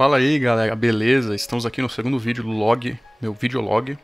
Fala aí galera, beleza? Estamos aqui no segundo vídeo do log, meu videolog.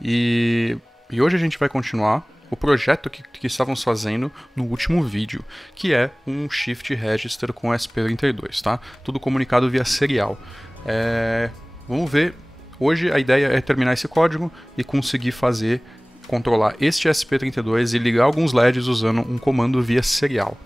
E, e hoje a gente vai continuar o projeto que, que estávamos fazendo no último vídeo, que é um Shift Register com SP32, tá? Tudo comunicado via serial. É, vamos ver, hoje a ideia é terminar esse código e conseguir fazer, controlar este SP32 e ligar alguns LEDs usando um comando via serial.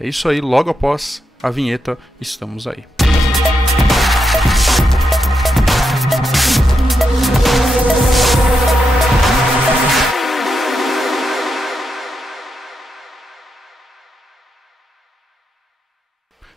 É isso aí, logo após a vinheta, estamos aí.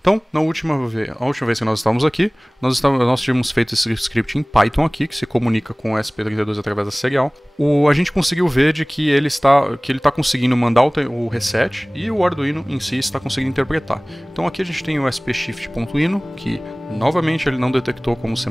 Então, na última vez, última vez que nós estávamos aqui, nós, estávamos, nós tínhamos feito esse script em Python aqui, que se comunica com o SP32 através da serial. O, a gente conseguiu ver de que ele está, que ele está conseguindo mandar o, o, reset e o Arduino em si está conseguindo interpretar. Então aqui a gente tem o spshift.ino, que novamente ele não detectou como C++,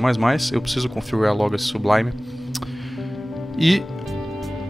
eu preciso configurar logo esse Sublime. E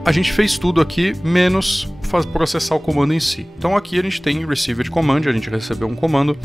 a gente fez tudo aqui, menos processar o comando em si. Então aqui a gente tem received command, a gente recebeu um comando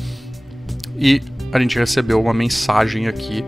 e a gente recebeu uma mensagem aqui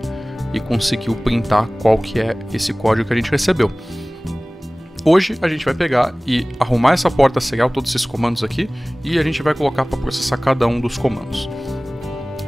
e conseguiu printar qual que é esse código que a gente recebeu. Hoje a gente vai pegar e arrumar essa porta serial, todos esses comandos aqui, e a gente vai colocar para processar cada um dos comandos.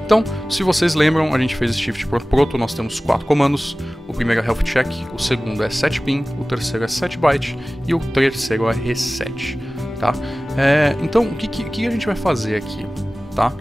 Então, se vocês lembram, a gente fez shift proto, nós temos quatro comandos. O primeiro é health check, o segundo é setpin, o terceiro é setbyte e o terceiro é reset, tá? É, então, o que, que, a gente vai fazer aqui, tá?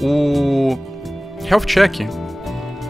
O health check,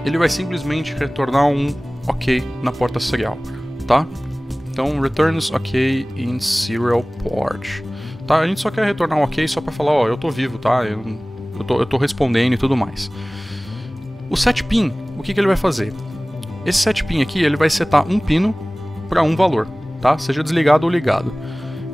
ele vai simplesmente retornar um OK na porta serial, tá? Então, returns OK in serial port. Tá? A gente só quer retornar um OK só para falar, ó, eu tô vivo, tá? Eu eu tô, eu tô respondendo e tudo mais. O set pin, o que, que ele vai fazer? Esse set pin aqui, ele vai setar um pino para um valor, tá? Seja desligado ou ligado.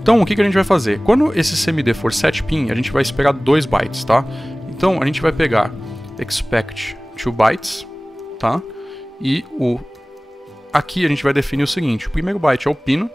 Então, o que, que a gente vai fazer? Quando esse CMD for set pin, a gente vai esperar 2 bytes, tá? Então, a gente vai pegar expect 2 bytes, tá? E o aqui a gente vai definir o seguinte: o primeiro byte é o pino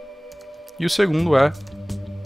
e o segundo é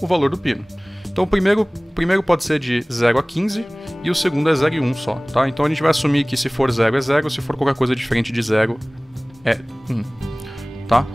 o valor do pino. Então, o primeiro, o primeiro pode ser de 0 a 15 e o segundo é 0 e 1 só, tá? Então a gente vai assumir que se for 0 é 0, se for qualquer coisa diferente de 0 é 1, tá?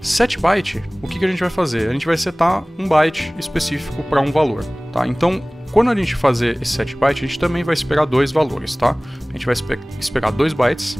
Set byte, o que, que a gente vai fazer? A gente vai setar um byte específico para um valor, tá? Então, quando a gente fazer esse set byte, a gente também vai esperar dois valores, tá? A gente vai esperar dois bytes,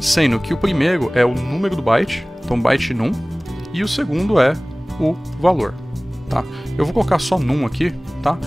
sendo que o primeiro é o número do byte, então byte num, e o segundo é o valor, tá? Eu vou colocar só num aqui, tá?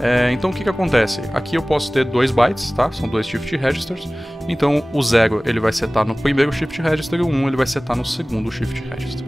É, então o que, que acontece? Aqui eu posso ter dois bytes, tá? São dois shift registers. Então o 0 ele vai setar no primeiro shift register e o 1 um, ele vai setar no segundo shift register.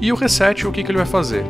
E o reset, o que, que ele vai fazer?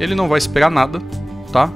Ele não vai esperar nada, tá?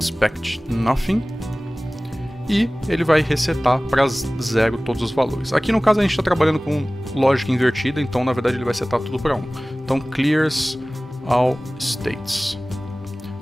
Expect nothing. E ele vai resetar para zero todos os valores. Aqui no caso a gente está trabalhando com lógica invertida, então na verdade ele vai setar tudo para 1. Um. Então clears all states.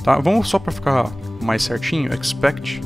Tá? Vamos só para ficar mais certinho, expect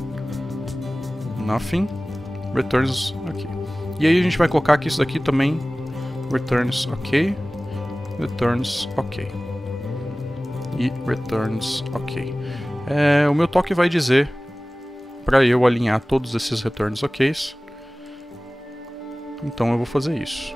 nothing returns aqui. E aí a gente vai colocar que isso daqui também returns ok, returns ok e returns ok. É, o meu toque vai dizer para eu alinhar todos esses returns OKs. Então eu vou fazer isso.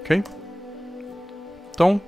Ok? Então,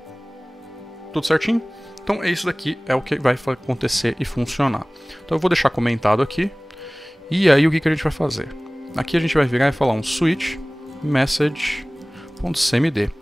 tudo certinho? Então isso daqui é o que vai acontecer e funcionar. Então eu vou deixar comentado aqui. E aí o que, que a gente vai fazer? Aqui a gente vai virar e falar um switch message.cmd.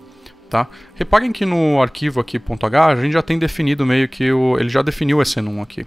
Tá? Reparem que no arquivo aqui .h a gente já tem definido meio que o, ele já definiu esse num aqui.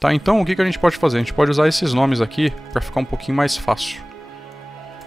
Tá? Então o que, que a gente pode fazer? A gente pode usar esses nomes aqui para ficar um pouquinho mais fácil.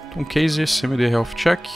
Então case cmd health check,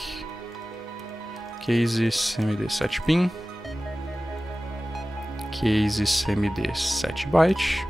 case cmd setpin case CMD 7 byte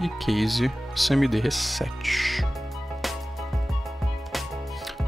e case CMD reset.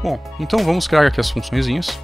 Bom, então vamos criar aqui as funçõezinhas.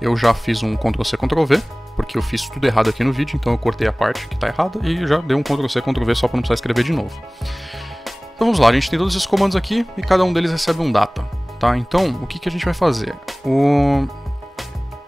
Eu já fiz um Ctrl+C, Ctrl+V, porque eu fiz tudo errado aqui no vídeo, então eu cortei a parte que está errada e já dei um Ctrl+C, Ctrl+V só para não precisar escrever de novo. Então vamos lá, a gente tem todos esses comandos aqui e cada um deles recebe um data. Tá? Então, o que, que a gente vai fazer? O...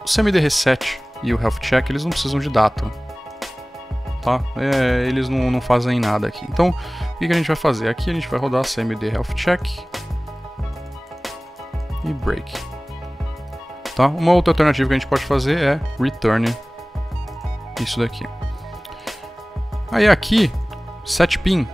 O CMD Reset e o Health Check eles não precisam de data. tá? É, eles não, não fazem nada aqui. Então, o que, que a gente vai fazer? Aqui a gente vai rodar CMD Health Check e Break. Tá? Uma outra alternativa que a gente pode fazer é Return isso daqui. Aí aqui, set pin,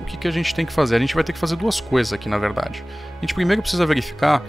o que, que a gente tem que fazer? A gente vai ter que fazer duas coisas aqui, na verdade. A gente primeiro precisa verificar,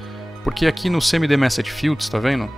porque aqui no CMD Message Fields, tá vendo?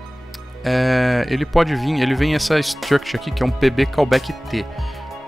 É, ele pode vir, ele vem essa struct aqui, que é um pb callback t.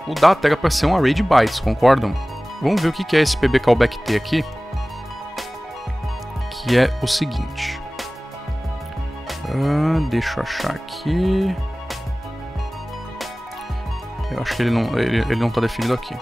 O data era para ser um array de bytes, concordam? Vamos ver o que é esse pb callback t aqui. Que é o seguinte. Ah, deixa eu achar aqui. Eu acho que ele não, ele, ele não está definido aqui.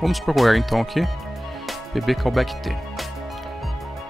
Vamos procurar então aqui. pb callback t.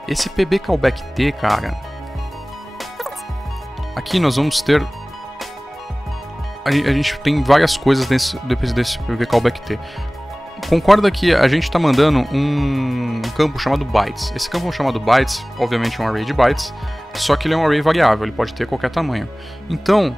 Esse pb callback t, cara. Aqui nós vamos ter a, gente tem várias coisas desse, depois desse pb callback t. Concorda que a gente está mandando um campo chamado bytes. Esse campo chamado bytes, obviamente é um array de bytes, só que ele é um array variável, ele pode ter qualquer tamanho. Então,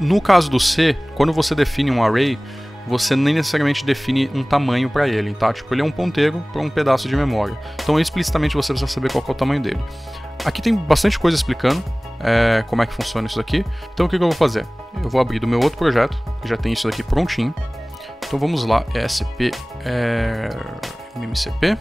no caso do C, quando você define um array, você nem necessariamente define um tamanho para ele, tá? Tipo, ele é um ponteiro para um pedaço de memória. Então, explicitamente você precisa saber qual é o tamanho dele. Aqui tem bastante coisa explicando é, como é que funciona isso daqui. Então, o que, que eu vou fazer? Eu vou abrir do meu outro projeto, que já tem isso daqui prontinho. Então, vamos lá, SP é, MMCP.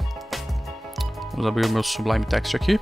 Vamos abrir o meu Sublime Text aqui.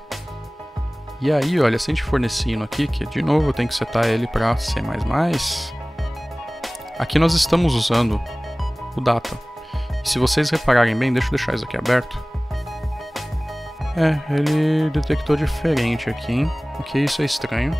E aí, olha, se a gente for nesse hino aqui, que de novo eu tenho que setar ele para C++, aqui nós estamos usando o data. E se vocês repararem bem, deixa eu deixar isso aqui aberto. É, ele detectou diferente aqui, hein? Ok, isso é estranho.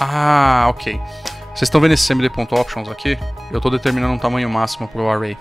Ah, ok. Vocês estão vendo esse cmd.options aqui? Eu estou determinando um tamanho máximo para o array.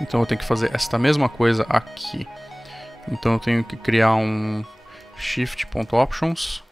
Então eu tenho que fazer esta mesma coisa aqui. Então eu tenho que criar um shift.options.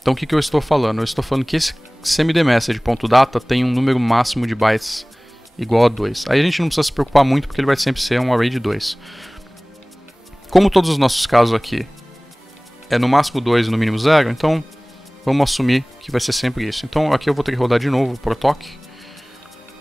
Então o que, que eu estou falando? Eu estou falando que esse cmdmessage.data tem um número máximo de bytes igual a 2. Aí a gente não precisa se preocupar muito porque ele vai sempre ser um array de 2. Como todos os nossos casos aqui é no máximo 2 e no mínimo 0, então vamos assumir que vai ser sempre isso. Então aqui eu vou ter que rodar de novo o protoc.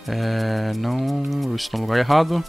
É, não, eu estou no lugar errado.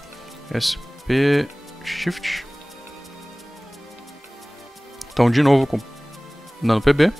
SP Shift. Então, de novo, com dando PB.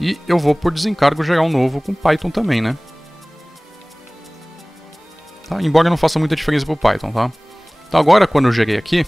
E eu vou, por desencargo, gerar um novo com Python também, né? Tá? Embora não faça muita diferença para o Python, tá? Então, agora, quando eu gerei aqui,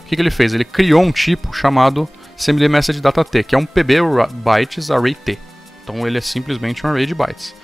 o que, que ele fez? Ele criou um tipo chamado cmdMessageDataT, que é um PB bytes array T. Então, ele é simplesmente um array de bytes.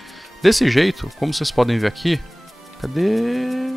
Desse jeito, como vocês podem ver aqui, cadê...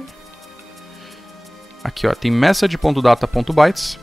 Aqui, ó, tem message.data.bytes.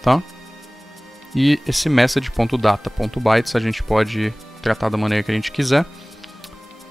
Tá? E esse message.data.bytes a gente pode tratar da maneira que a gente quiser.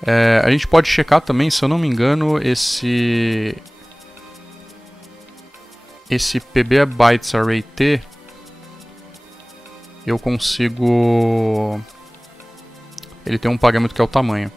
É, a gente pode checar também, se eu não me engano, esse esse pb bytes array t eu consigo ele tem um parâmetro que é o tamanho.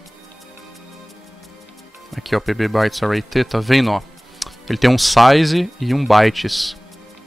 Aqui ó, pb bytes array t, tá vendo ó? Ele tem um size e um bytes.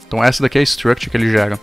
Então essa daqui é a struct que ele gera.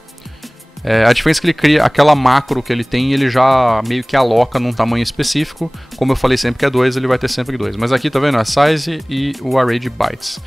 É, a diferença é que ele cria aquela macro que ele tem, ele já meio que aloca num tamanho específico. Como eu falei sempre que é 2, ele vai ter sempre 2. Mas aqui tá vendo? É size e o array de bytes.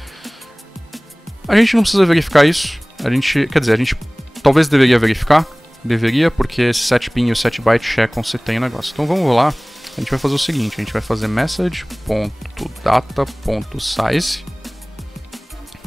A gente não precisa verificar isso. A gente, quer dizer, a gente talvez deveria verificar. Deveria, porque esse set pin e o set byte checam se tem negócio. Então vamos lá. A gente vai fazer o seguinte, a gente vai fazer message.data.size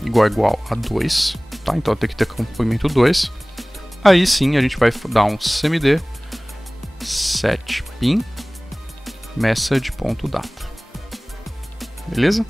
igual igual a 2, tá? Então tem que ter comprimento 2. Aí sim a gente vai dar um cmd set pin message.data. Beleza?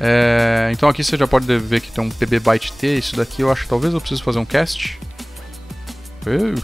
É, então aqui você já pode ver que tem um pb byte t, isso daqui eu acho que talvez eu precise fazer um cast. Uh,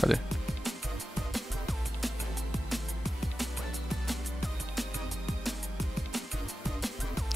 cadê?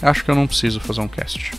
Acho que eu não preciso fazer um cast.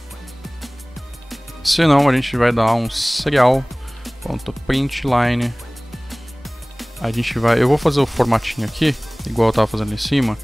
Senão a gente vai dar um serial.println. A gente vai. Eu vou fazer o formatinho aqui, igual eu estava fazendo em cima.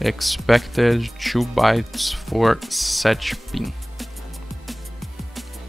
Expected 2 bytes for set pin.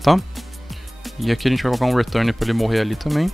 Tá? E aqui a gente vai colocar um return para ele morrer ali também.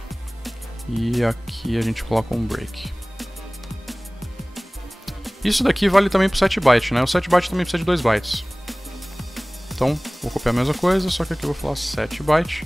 E aqui a gente coloca um break. Isso daqui vale também para o 7 byte, né? O 7 byte também precisa de 2 bytes. Então, vou copiar a mesma coisa, só que aqui eu vou falar 7 byte.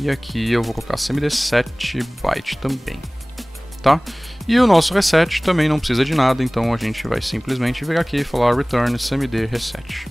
E aqui eu vou colocar CMD 7 byte também, tá? E o nosso reset também não precisa de nada, então a gente vai simplesmente vir aqui e falar return cmd reset.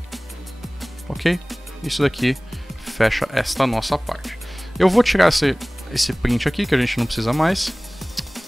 Ok? Isso daqui fecha esta nossa parte. Eu vou tirar esse, esse print aqui, que a gente não precisa mais.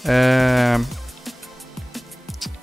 É...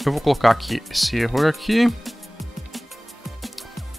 Eu vou colocar aqui esse erro aqui.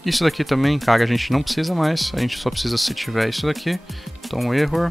Isso daqui também, cara, a gente não precisa mais. A gente só precisa se tiver isso daqui. Então, error.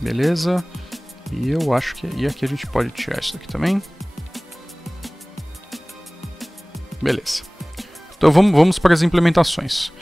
Beleza. E eu acho que... E aqui a gente pode tirar isso daqui também. Beleza. Então vamos, vamos para as implementações.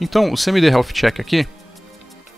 Então, o CMD Health Check aqui,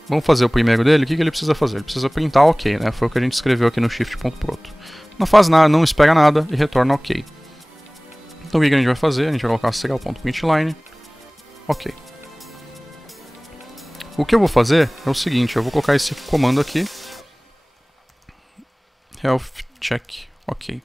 vamos fazer o primeiro dele. O que, que ele precisa fazer? Ele precisa printar OK, né? Foi o que a gente escreveu aqui no shift.proto. Não faz nada, não espera nada e retorna OK. Então o que, que a gente vai fazer? A gente vai colocar serial.println. OK. O que eu vou fazer é o seguinte, eu vou colocar esse comando aqui. Health check, ok.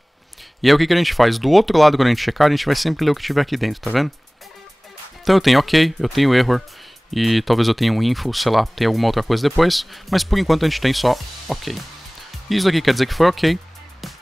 E aí o que, que a gente faz? Do outro lado, quando a gente checar, a gente vai sempre ler o que tiver aqui dentro, tá vendo? Então eu tenho ok, eu tenho error, e talvez eu tenha um info, sei lá, tem alguma outra coisa depois, mas por enquanto a gente tem só ok. Isso aqui quer dizer que foi ok,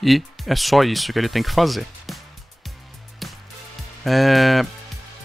e é só isso que ele tem que fazer. É...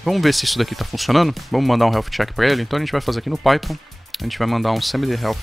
Vamos ver se isso daqui está funcionando. Vamos mandar um health check para ele. Então a gente vai fazer aqui no Python. A gente vai mandar um cmd health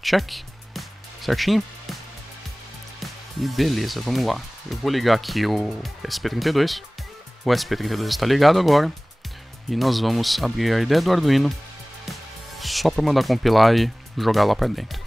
check. Certinho? E beleza, vamos lá. Eu vou ligar aqui o SP32. O SP32 está ligado agora. E nós vamos abrir a ideia do Arduino só para mandar compilar e jogar lá para dentro.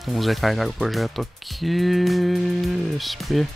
Então, vamos recarregar o projeto aqui. SP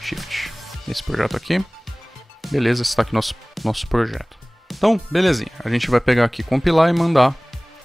Shift. Esse projeto aqui. Beleza, está aqui nosso, nosso projeto. Então, belezinha. A gente vai pegar aqui, compilar e mandar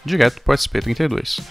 direto para o SP32.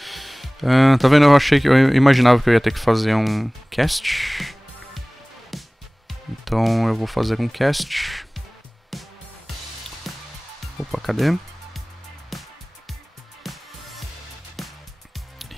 Uh, tá vendo? Eu achei que eu imaginava que eu ia ter que fazer um cast. Então eu vou fazer um cast. Opa, cadê?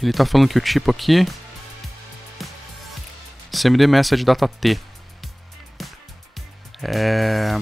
Ele tá falando que o tipo aqui CMD message data T. É...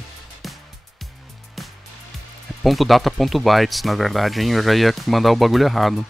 é ponto data ponto bytes, na verdade, hein? Eu já ia mandar o bagulho errado.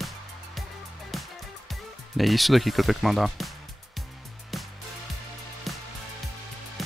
É isso daqui que eu tenho que mandar.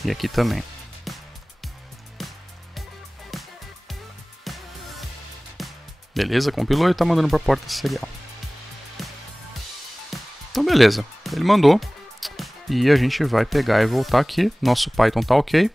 E aqui também. Beleza, compilou e está mandando para a porta serial. Então beleza, ele mandou. E a gente vai pegar e voltar aqui. Nosso Python tá ok.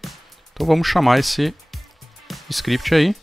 Então vamos chamar esse script aí.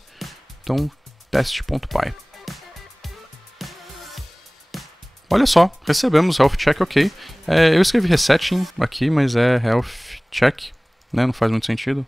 Então teste.py. Olha só, recebemos health check ok. É, eu escrevi resetting aqui, mas é health check, né? Não faz muito sentido.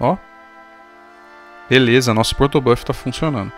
Ó. Beleza, nosso protobuf está funcionando.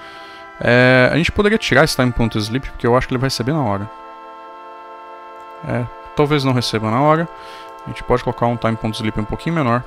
É, a gente poderia tirar esse time.sleep, porque eu acho que ele vai receber na hora. É, talvez não receba na hora. A gente pode colocar um time.sleep um pouquinho menor.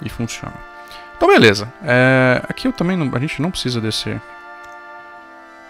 E funciona. Então beleza. É, aqui eu também não, a gente não precisa descer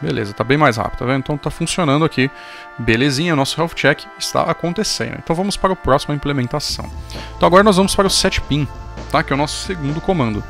Beleza, tá bem mais rápido, tá vendo? Então tá funcionando aqui. Belezinha, nosso health check está acontecendo. Então vamos para a próxima implementação. Então agora nós vamos para o setpin, tá? Que é o nosso segundo comando.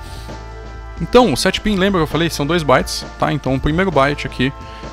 Então, o setpin, lembra que eu falei? São dois bytes, tá? Então o primeiro byte aqui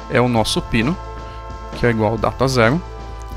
é o nosso pino, que é igual data zero.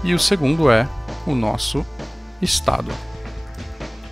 E o segundo é o nosso estado,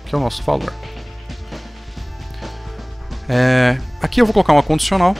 que é o nosso valor. É, aqui eu vou colocar uma condicional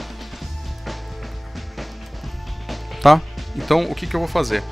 tá? Então, o que, que eu vou fazer?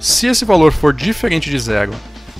Se esse valor for diferente de zero,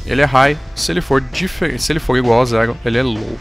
ele é high. Se ele for, se ele for igual a zero, ele é low,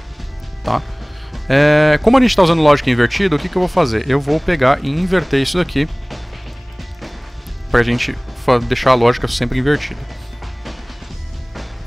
tá? É, como a gente está usando lógica invertida, o que, que eu vou fazer? Eu vou pegar e inverter isso daqui para a gente deixar a lógica sempre invertida.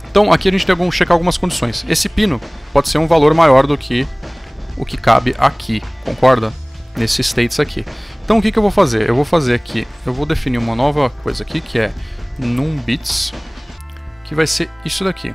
Então, aqui a gente tem que checar algumas condições. Esse pino pode ser um valor maior do que o que cabe aqui, concorda? Nesses states aqui. Então o que, que eu vou fazer? Eu vou fazer aqui, eu vou definir uma nova coisa aqui que é numbits, que vai ser isso daqui.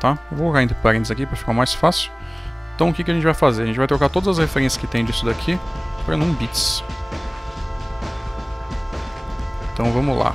Tá? Vou colocar entre parênteses aqui para ficar mais fácil. Então o que, que a gente vai fazer? A gente vai trocar todas as referências que tem disso daqui para num bits. Então vamos lá.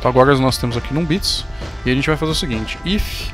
Então agora nós temos aqui num bits e a gente vai fazer o seguinte: if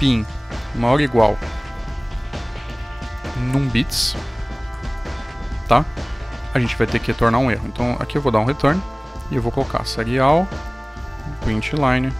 pin maior ou igual num bits, tá? A gente vai ter que retornar um erro. Então aqui eu vou dar um return e eu vou colocar serial print line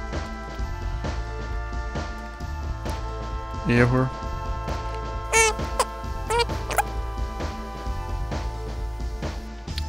error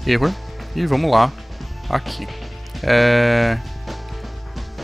error e vamos lá aqui é,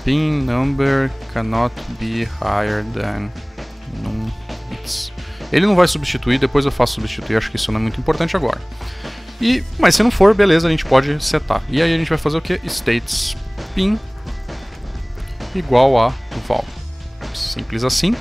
pin number cannot be higher than ele não vai substituir, depois eu faço substituir, acho que isso não é muito importante agora. E, mas se não for, beleza, a gente pode setar. E aí a gente vai fazer o que? States pin igual a val. Simples assim,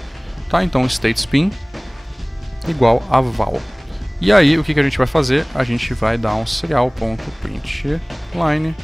tá? Então states pin igual a val. E aí o que, que a gente vai fazer? A gente vai dar um serial.print line.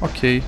Ok.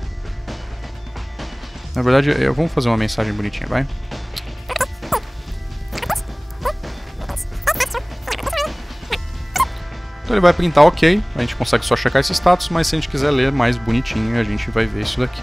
Na verdade, eu, vamos fazer uma mensagem bonitinha, vai? Então ele vai printar ok, a gente consegue só checar esse status, mas se a gente quiser ler mais bonitinho, a gente vai ver isso daqui.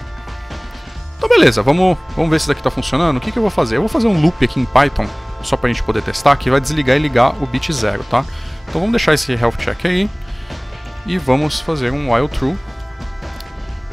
Então beleza, vamos, vamos ver se daqui está funcionando. O que, que eu vou fazer? Eu vou fazer um loop aqui em Python, só para a gente poder testar, que vai desligar e ligar o bit 0, tá? Então vamos deixar esse health check aí, e vamos fazer um while true.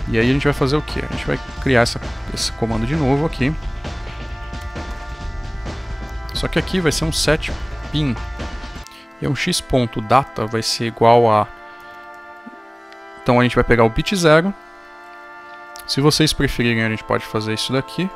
E aí a gente vai fazer o que? A gente vai criar essa, esse comando de novo aqui. Só que aqui vai ser um set pin. E um x.data vai ser igual a... Então a gente vai pegar o bit 0 se vocês preferirem, a gente pode fazer isso daqui.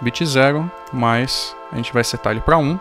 Bit 0, mas a gente vai setar ele para 1.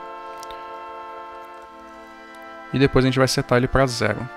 E depois a gente vai setar ele para 0.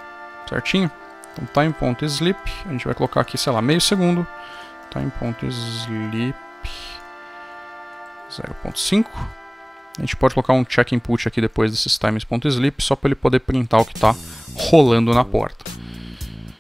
Certinho? Então time.sleep, a gente vai colocar aqui, sei lá, meio segundo. Time.sleep 0.5. A gente pode colocar um check input aqui depois desses times.sleep, só para ele poder printar o que está rolando na porta.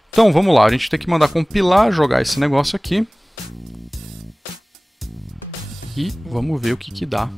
Então vamos lá, a gente tem que mandar compilar, jogar esse negócio aqui. E vamos ver o que, que dá.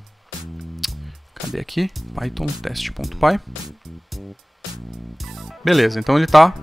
Cadê aqui? Python test.py. Beleza, então ele está.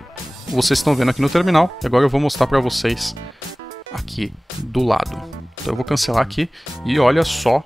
Vocês estão vendo aqui no terminal. E agora eu vou mostrar para vocês aqui do lado. Então eu vou cancelar aqui e olha só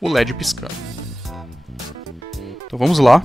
o LED piscando. Então vamos lá.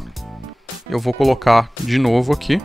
Eu vou colocar de novo aqui.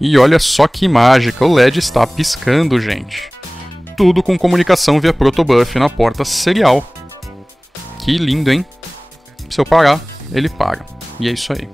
E olha só que mágica, o LED está piscando, gente. Tudo com comunicação via protobuf na porta serial. Que lindo, hein? Se eu parar, ele para. E é isso aí.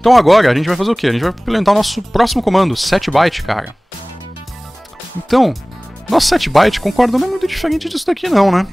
Então agora a gente vai fazer o quê? A gente vai implementar o nosso próximo comando, setbyte, cara. Então, nosso setbyte, concordo, não é muito diferente disso daqui não, né?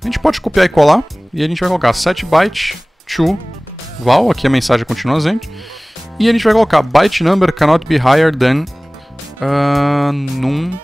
A gente pode copiar e colar, e a gente vai colocar setbyte to val, aqui a mensagem continua ausente, e a gente vai colocar byte number cannot be higher than uh, num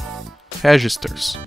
registers,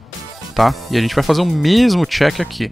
tá? E a gente vai fazer o mesmo check aqui.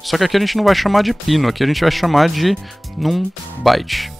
Só que aqui a gente não vai chamar de pino, aqui a gente vai chamar de num byte,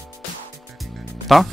tá?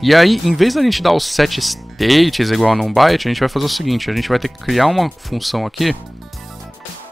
E aí, em vez da gente dar o set states igual a num byte, a gente vai fazer o seguinte, a gente vai ter que criar uma função aqui,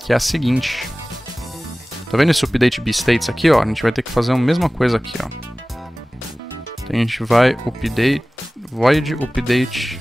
que é a seguinte. Tá vendo esse update bstates aqui, ó? A gente vai ter que fazer a mesma coisa aqui, ó. Então a gente vai update void update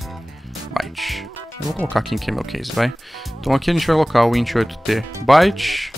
byte. Eu vou colocar aqui em camel case, vai. Então aqui a gente vai colocar o int8t byte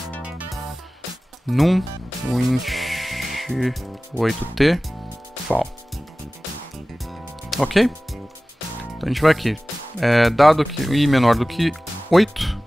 num int8t fal. Ok? Então a gente vai aqui. É, dado que i menor do que 8.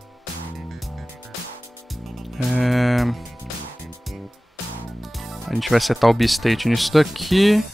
É, a gente vai setar o bstate nisso daqui.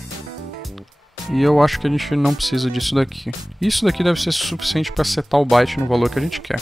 E eu acho que a gente não precisa disso daqui. Isso daqui deve ser suficiente para setar o byte no valor que a gente quer.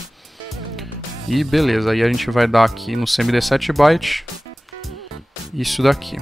E beleza, aí a gente vai dar aqui no cmd7 byte isso daqui.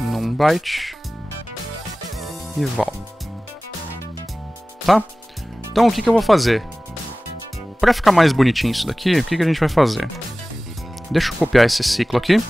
Num byte e val. Tá? Então o que, que eu vou fazer? Para ficar mais bonitinho isso daqui, o que, que a gente vai fazer? Deixa eu copiar esse ciclo aqui.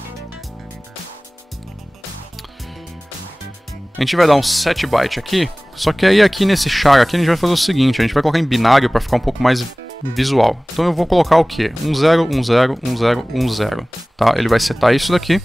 A gente vai dar um set byte aqui, só que aí aqui nesse char aqui a gente vai fazer o seguinte, a gente vai colocar em binário para ficar um pouco mais visual. Então eu vou colocar o que? 1, 0, 1, 0, 1, 0, 1, 0. Tá? Ele vai setar isso daqui.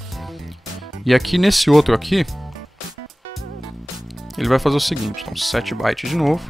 E aqui nesse outro aqui, ele vai fazer o seguinte. Então 7 bytes de novo.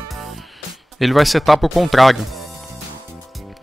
Ele vai setar por contrário.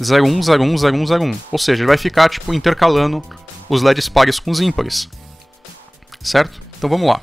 01, 01, 01, 01. Ou seja, ele vai ficar tipo intercalando os LEDs pares com os ímpares. Certo? Então vamos lá.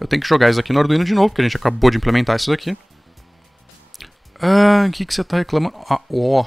Eu tenho que jogar isso aqui no Arduino de novo, porque a gente acabou de implementar isso daqui. Ah, o que, que você está reclamando? Ah, o O.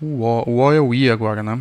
O O. O O é o I agora, né?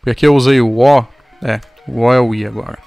Porque aqui eu usei o O. É, o O é o I agora.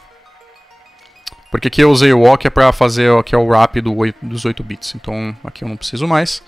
Porque aqui eu usei o O que é para fazer aqui é o wrap do 8, dos 8 bits. Então aqui eu não preciso mais.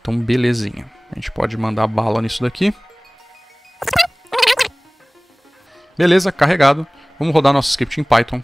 Então belezinha. A gente pode mandar bala nisso daqui. Beleza, carregado. Vamos rodar nosso script em Python.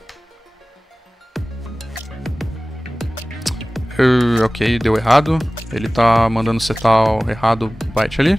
Uh, ok, deu errado. Ele tá mandando setar o errado byte ali.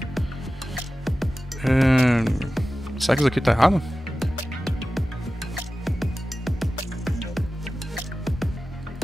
Uh, será que isso aqui tá errado?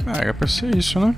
Ah, era pra ser isso, né?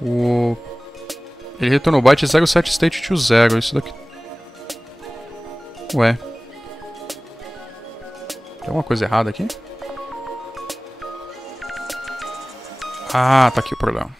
O... Ele retornou byte 07 state to 0, isso daqui... Ué. Tem alguma coisa errada aqui? Ah, tá aqui o problema.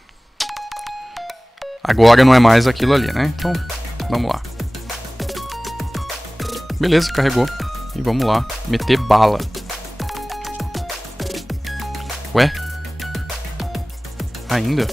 Agora não é mais aquilo ali, né? Então, vamos lá. Beleza, carregou. E vamos lá, meter bala. Ué? Ainda?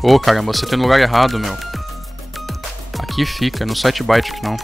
Ô, oh, caramba, você tem no lugar errado, meu. Aqui fica, no 7 byte que não.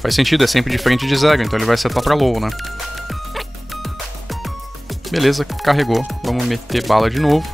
Faz sentido, é sempre diferente de zero, então ele vai setar pra low, né? Beleza, carregou. Vamos meter bala de novo.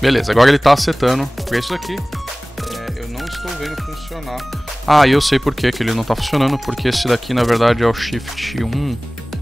Beleza, agora ele tá setando pra isso aqui. É, eu não estou vendo funcionar. Ah, eu sei por que ele não tá funcionando, porque esse daqui na verdade é o Shift 1,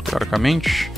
teoricamente.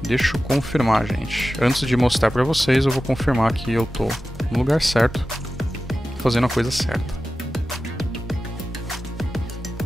Deixa eu confirmar, gente. Antes de mostrar pra vocês, eu vou confirmar que eu tô no lugar certo, fazendo a coisa certa.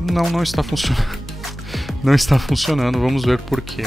Não, não está funcionando. não está funcionando, vamos ver por quê.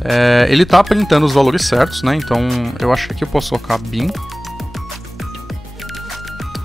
É, ele está printando os valores certos, né? Então eu acho que eu posso colocar bin.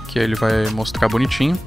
Que aí ele vai mostrar bonitinho.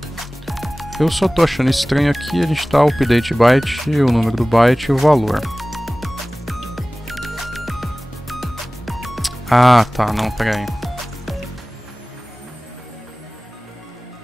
Eu só tô achando estranho aqui, a gente tá o update byte, o número do byte e o valor. Ah, tá, não, pera aí.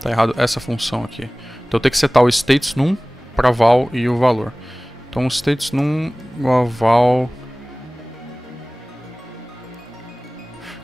Tá errado essa função aqui. Então eu tenho que setar o status num para val e o valor. Então o status num igual a val...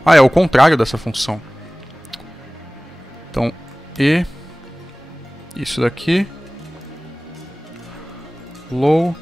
Ah, é o contrário dessa função. Então, e isso daqui low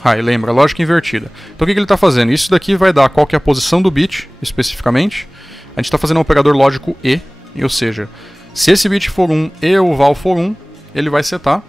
high, lembra, lógica invertida. Então o que, que ele está fazendo? Isso daqui vai dar qual que é a posição do bit, especificamente. A gente está fazendo um operador lógico E, ou seja, se esse bit for 1 e o val for 1, ele vai setar.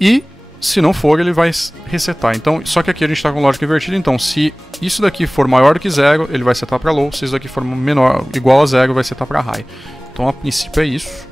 E se não for, ele vai resetar. Então, só que aqui a gente está com lógica invertida, então se isso daqui for maior do que zero, ele vai setar para low, se isso daqui for menor, igual a zero, vai setar para high. Então, a princípio é isso.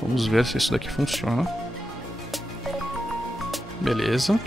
Vamos ver se isso daqui funciona. Beleza.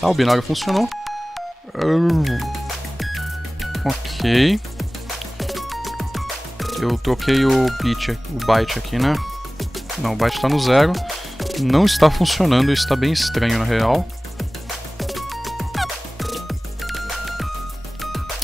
Tá, o binário funcionou. Uh, ok. Eu troquei o bit, o byte aqui, né? Não, o byte está no zero. Não está funcionando, está bem estranho na real.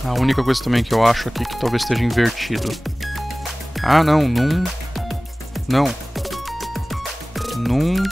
A única coisa também que eu acho aqui que talvez esteja invertido. Ah, não, num... Não. Num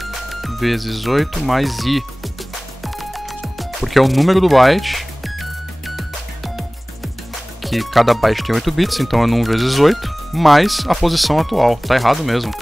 vezes 8 mais i. Porque é o número do byte que cada byte tem 8 bits, então é num vezes 8, mais a posição atual. Tá errado mesmo.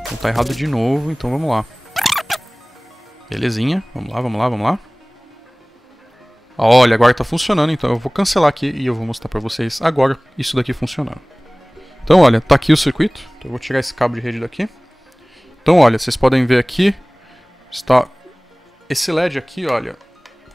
Então tá errado de novo, então vamos lá. Belezinha, vamos lá, vamos lá, vamos lá. Olha, agora tá funcionando, então eu vou cancelar aqui e eu vou mostrar pra vocês agora isso daqui funcionando. Então, olha, tá aqui o circuito. Então, eu vou tirar esse cabo de rede daqui. Então, olha, vocês podem ver aqui, está esse LED aqui, olha,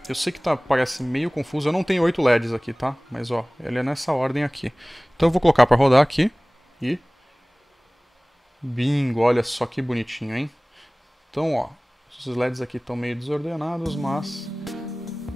eu sei que tá, parece meio confuso, eu não tenho 8 LEDs aqui, tá? Mas ó, ele é nessa ordem aqui. Então eu vou colocar para rodar aqui e... Bingo, olha só que bonitinho, hein? Então ó, Os LEDs aqui estão meio desordenados, mas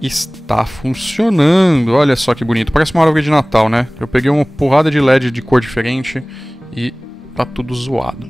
está funcionando. Olha só que bonito. Parece uma árvore de Natal, né? Eu peguei uma porrada de LED de cor diferente e tá tudo zoado.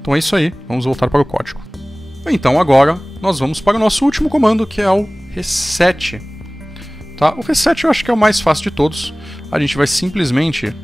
Então é isso aí. Vamos voltar para o código. Então agora nós vamos para o nosso último comando, que é o reset. Tá? O reset eu acho que é o mais fácil de todos. A gente vai simplesmente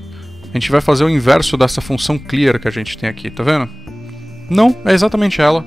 a gente vai fazer o inverso dessa função clear que a gente tem aqui, tá vendo? Não, é exatamente ela.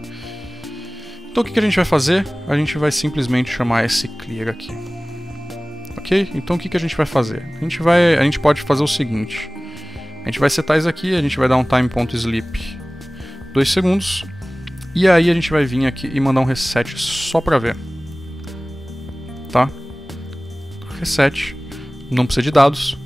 Então o que, a gente vai fazer? A gente vai simplesmente chamar esse clear aqui. Ok? Então o que, que a gente vai fazer? A gente, vai, a gente pode fazer o seguinte. A gente vai setar isso aqui, a gente vai dar um time.sleep 2 segundos. E aí a gente vai vir aqui e mandar um reset só pra ver. Tá? Reset. Não precisa de dados.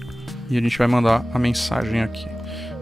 E a gente vai mandar a mensagem aqui.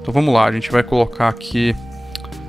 Então vamos lá, a gente vai colocar aqui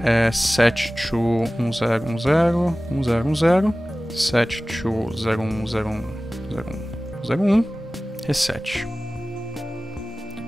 é set to 1010 1010 set to 010101 reset.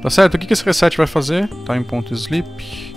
Tá certo? O que, que esse reset vai fazer? Tá em ponto sleep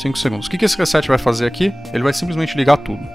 5 segundos. O que, que esse reset vai fazer aqui? Ele vai simplesmente ligar tudo,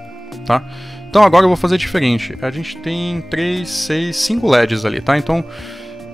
tá? Então agora eu vou fazer diferente. A gente tem 3, 6, 5 LEDs ali, tá? Então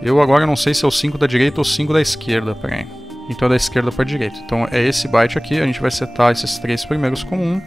eu agora não sei se é o 5 da direita ou 5 da esquerda, peraí. Então é da esquerda para direita. Então é esse byte aqui, a gente vai setar esses três primeiros como 1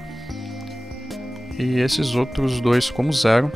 e esses outros dois como 0.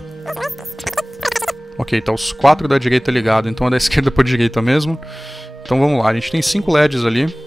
Ok, tá os quatro da direita ligado, então é da esquerda para direita mesmo. Então vamos lá, a gente tem 5 LEDs ali.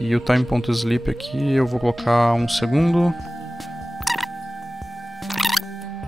E o time.sleep aqui eu vou colocar um segundo.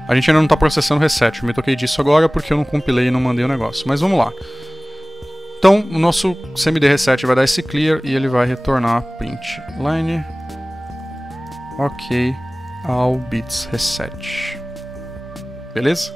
A gente ainda não está processando reset, eu me toquei disso agora porque eu não compilei e não mandei o negócio. Mas vamos lá. Então, o nosso CMD reset vai dar esse clear e ele vai retornar print line ok all bits reset. Beleza?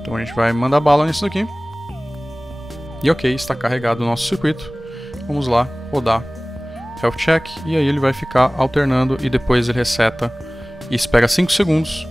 Então a gente vai mandar bala nisso daqui. E ok, está carregado o nosso circuito. Vamos lá, rodar health check e aí ele vai ficar alternando e depois ele reseta e espera 5 segundos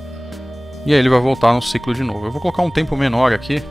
e aí ele vai voltar no ciclo de novo. Eu vou colocar um tempo menor aqui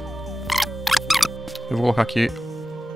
eu vou colocar aqui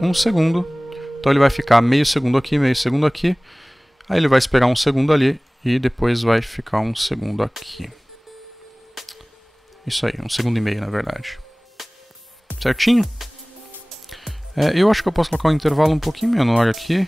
um segundo. Então ele vai ficar meio segundo aqui, meio segundo aqui. Aí ele vai esperar um segundo ali e depois vai ficar um segundo aqui. Isso aí, um segundo e meio na verdade. Certinho? É, eu acho que eu posso colocar um intervalo um pouquinho menor aqui.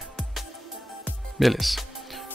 Beleza.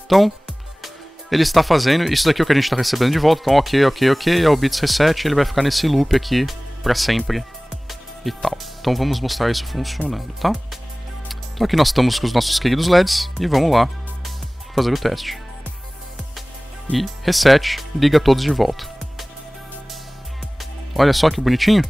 Então, ele está fazendo, isso daqui é o que a gente está recebendo de volta, então ok, ok, ok, é o bits reset, ele vai ficar nesse loop aqui para sempre e tal. Então vamos mostrar isso funcionando, tá? Então aqui nós estamos com os nossos queridos LEDs e vamos lá fazer o teste. E reset, liga todos de volta. Olha só que bonitinho.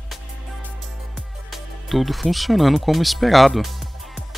Tudo funcionando como esperado.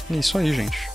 É isso aí, gente.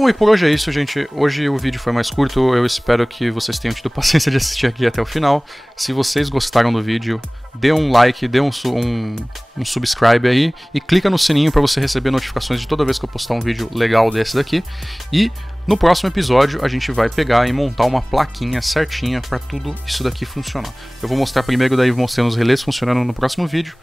Bom, e por hoje é isso, gente. Hoje o vídeo foi mais curto. Eu espero que vocês tenham tido paciência de assistir aqui até o final. Se vocês gostaram do vídeo, dê um like, dê um, um, um subscribe aí e clica no sininho para você receber notificações de toda vez que eu postar um vídeo legal desse daqui. E no próximo episódio a gente vai pegar e montar uma plaquinha certinha para tudo isso daqui funcionar. Eu vou mostrar primeiro daí mostrando os relés funcionando no próximo vídeo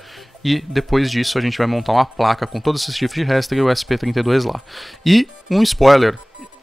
e depois disso a gente vai montar uma placa com todos esses shifts de e o SP32 lá. E um spoiler,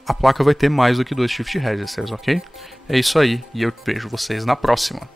a placa vai ter mais do que dois shift registers, ok? É isso aí e eu vejo vocês na próxima.